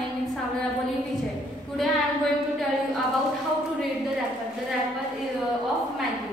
name is Savara Boli Vijay. Today I am going to tell you about how to read the wrapper. The wrapper is uh, of Maggi.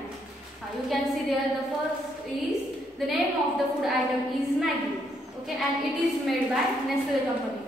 Uh, you can see there the first is the name of the food item is Maggi. Okay, and it is made by Nestle company.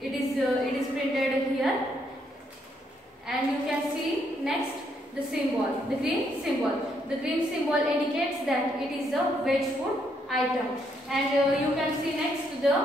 It is uh, it is printed here, and you can see next the symbol, the green symbol. The green symbol indicates that it is a veg food item, and uh, you can see next the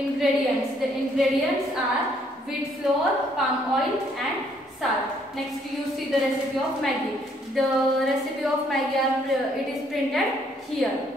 ingredients. The ingredients are wheat flour, palm oil and salt. Next you see the recipe of Maggi. The recipe of Maggi are it is printed here.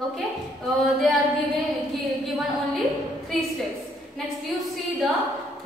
Okay, uh, they are given given only three steps. Next you see the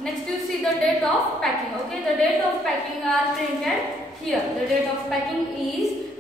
next you see the date of packing. Okay, the date of packing are printed here. The date of packing is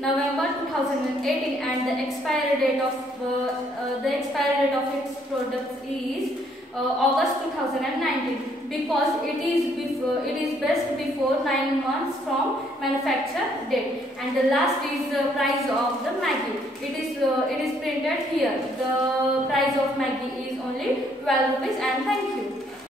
2018 and the expiry date of uh, uh, the expiry date of its products is uh, August 2019 because it is before it is best before 9 months from manufacture date. And the last is the price of the Maggi. It is uh, it is printed here. The price of Maggi is only 12 rupees and thank you